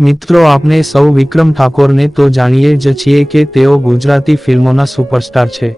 મિત્રો આપણે સૌ વિક્રમ ઠાકોરને તો જાણીએ જ છીએ કે તેઓ ગુજરાતી ફિલ્મોના સુપરસ્ટાર છે.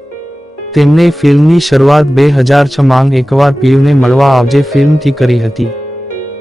તેમણે ફિલ્મની શરૂઆત બે હજાર છમાં એકવાર પીવને મળવા આવજે ફિલ્મથી કરી હતી.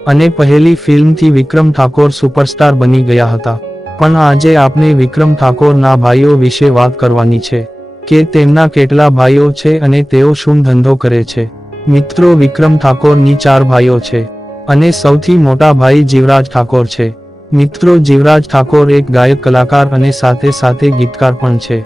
અને પહેલી ફિલ્મથી વિક્રમ ઠાકોર સુપરસ્ટાર બની ગયા હતા. પણ આજે આપણે વિક્રમ ઠાકોરના ભાઈઓ વિશે વાત કરવાની છે, કે તેમના કેટલા ભાઈઓ છે અને તેઓ શું ધંધો કરે છે. મિત્રો વિક્રમ ઠાકોરની ચાર ભાઈઓ છે, અને સૌથી મોટા ભાઈ જીવરાજ ઠાકોર છે. મિત્રો જીવરાજ ઠાકોર એક ગાયક કલાકાર અને સાથે સાથે ગીતકાર પણ છે.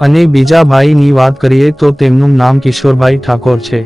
અને બીજા ભાઈની વાત કરીએ તો તેમનું નામ કિશોરભાઈ ઠાકોર છે.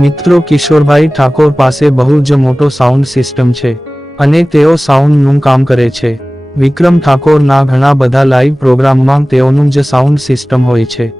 મિત્રો કિશોરભાઈ ઠાકોર પાસે બહુ જ મોટો સાઉન્ડ સિસ્ટમ છે અને તેઓ સાઉન્ડનું કામ કરે છે. વિક્રમ ઠાકોરના ઘણા બધા લાઈવ પ્રોગ્રામમાં તેઓનું જ સાઉન્ડ સિસ્ટમ હોય છે.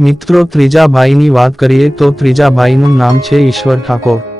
મિત્રો ત્રીજા ભાઈની વાત કરીએ તો ત્રીજા ભાઈનું નામ છે ઈશ્વર ઠાકોર.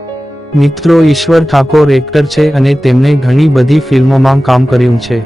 મિત્રો ઈશ્વર ઠાકોર એક્ટર છે અને તેમણે ઘણી બધી ફિલ્મોમાં કામ કર્યું છે.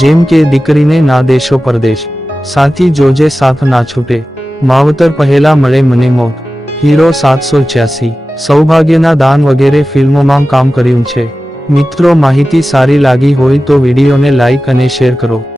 જેમ કે દીકરીને ના દેશો પરદેશ, સાથી જોજે સાથ ના છૂટે, માવતર પહેલા મળે મને મોત, હીરો સાતસો છ્યાસી, સૌભાગ્યના દાન વગેરે ફિલ્મોમાં કામ કર્યું છે. મિત્રો માહિતી સારી લાગી હોય તો વિડીયોને લાઇક અને શેર કરો.